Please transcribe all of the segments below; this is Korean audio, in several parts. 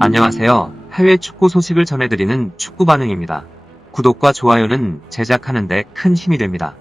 안녕하세요. 해외 축구 소식을 전해드리는 축구 반응입니다. 구독과 좋아요는 제작하는데 큰 힘이 됩니다.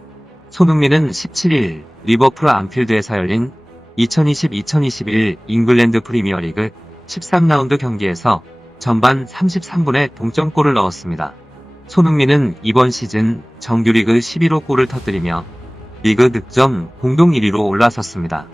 손흥민은 17일 리버풀 안필드에서 열린 2020-2021 잉글랜드 프리미어리그 13라운드 경기에서 전반 33분에 동점골을 넣었습니다. 손흥민은 이번 시즌 정규리그 11호 골을 터뜨리며 리그 득점 공동 1위로 올라섰습니다.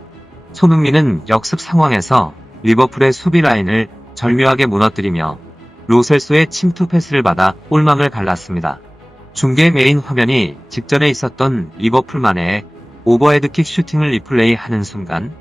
손흥민은 역습 상황에서 리버풀의 수비 라인을 절묘하게 무너뜨리며 로셀소의 침투 패스를 받아 골망을 갈랐습니다. 중계 메인 화면이 직전에 있었던 리버풀만의 오버헤드킥 슈팅을 리플레이 하는 순간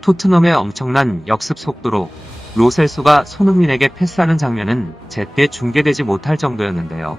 토트넘의 엄청난 역습 속도로 로셀소가 손흥민에게 패스하는 장면은 제때 중계되지 못할 정도였는데요.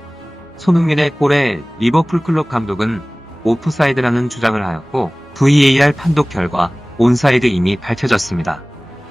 손흥민의 골에 리버풀 클럽 감독은 오프사이드라는 주장을 하였고 VAR 판독 결과 온사이드 이미 밝혀졌습니다.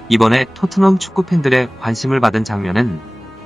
이번에 토트넘 축구 팬들의 관심을 받은 장면은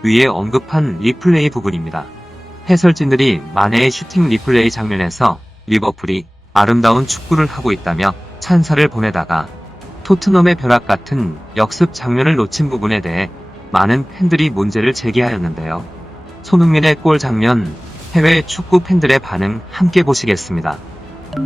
위에 언급한 리플레이 부분입니다. 해설진들이 만해의 슈팅 리플레이 장면에서 리버풀이 아름다운 축구를 하고 있다며 찬사를 보내다가 토트넘의 벼락 같은 역습 장면을 놓친 부분에 대해 많은 팬들이 문제를 제기하였는데요. 손흥민의 골 장면, 해외 축구 팬들의 반응 함께 보시겠습니다.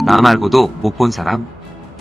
나 말고도 못 본 사람?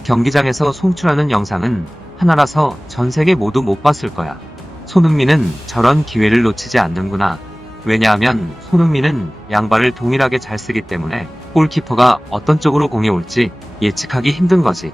경기장에서 송출하는 영상은 하나라서 전 세계 모두 못 봤을 거야. 손흥민은 저런 기회를 놓치지 않는구나. 왜냐하면 손흥민은 양발을 동일하게 잘 쓰기 때문에 골키퍼가 어떤 쪽으로 공이 올지 예측하기 힘든 거지.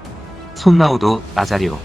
손나우도 나자리오.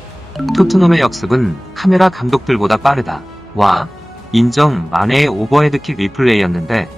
토트넘의 역습은 카메라 감독들보다 빠르다. 와, 인정 만해의 오버헤드킥 리플레이였는데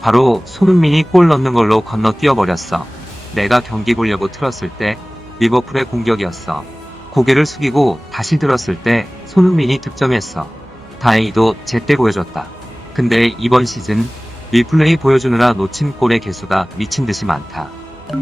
바로 손흥민이 골 넣는 걸로 건너뛰어 버렸어. 내가 경기 보려고 틀었을 때 리버풀의 공격이었어. 고개를 숙이고 다시 들었을 때 손흥민이 득점했어. 다행히도 제때 보여줬다. 근데 이번 시즌 리플레이 보여주느라 놓친 골의 개수가 미친 듯이 많다.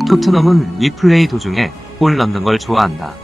토트넘은 리플레이 도중에 골 넣는 걸 좋아한다.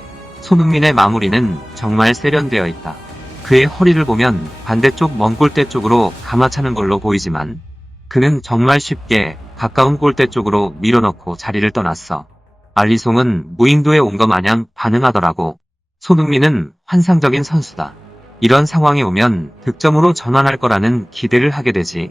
손흥민의 마무리는 정말 세련되어 있다. 그의 허리를 보면 반대쪽 먼 골대 쪽으로 감아차는 걸로 보이지만 그는 정말 쉽게 가까운 골대 쪽으로 밀어넣고 자리를 떠났어. 알리송은 무인도에 온 것 마냥 반응하더라고. 손흥민은 환상적인 선수다. 이런 상황이 오면 득점으로 전환할 거라는 기대를 하게 되지.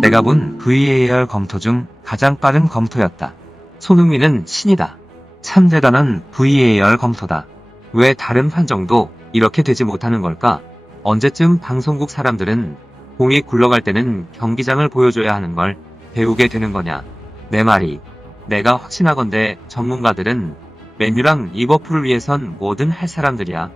내가 본 VAR 검토 중 가장 빠른 검토였다. 손흥민은 신이다. 참 대단한 VAR 검토다. 왜 다른 판정도 이렇게 되지 못하는 걸까? 언제쯤 방송국 사람들은 공이 굴러갈 때는 경기장을 보여줘야 하는 걸 배우게 되는 거냐? 내 말이. 내가 확신하건대 전문가들은 맨유랑 리버풀을 위해선 뭐든 할 사람들이야.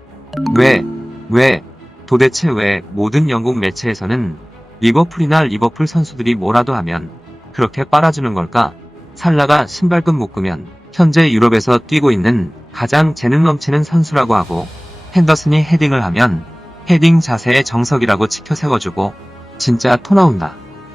왜, 왜, 도대체 왜 모든 영국 매체에서는 리버풀이나 리버풀 선수들이 뭐라도 하면 그렇게 빨아주는 걸까? 살라가 신발끈 묶으면 현재 유럽에서 뛰고 있는 가장 재능 넘치는 선수라고 하고 henderson이 헤딩을 하면 헤딩 자세의 정석이라고 치켜 세워주고 진짜 토 나온다.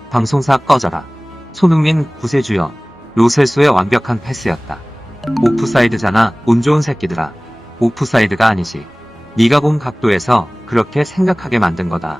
방송사 꺼져라. 손흥민 구세주여. 로셀소의 완벽한 패스였다. 오프사이드잖아. 운 좋은 새끼들아. 오프사이드가 아니지. 네가 본 각도에서 그렇게 생각하게 만든 거다.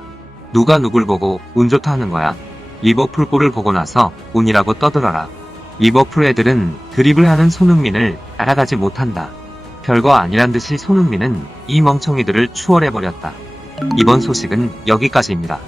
누가 누굴 보고 운 좋다 하는 거야. 리버풀 골을 보고 나서 운이라고 떠들어라. 리버풀 애들은 드립을 하는 손흥민을 따라가지 못한다. 별거 아니란 듯이 손흥민은 이 멍청이들을 추월해버렸다. 이번 소식은 여기까지입니다.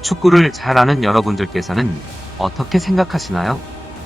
축구를 잘 아는 여러분들께서는 어떻게 생각하시나요?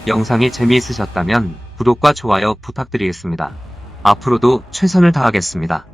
영상이 재미있으셨다면 구독과 좋아요 부탁드리겠습니다. 앞으로도 최선을 다하겠습니다.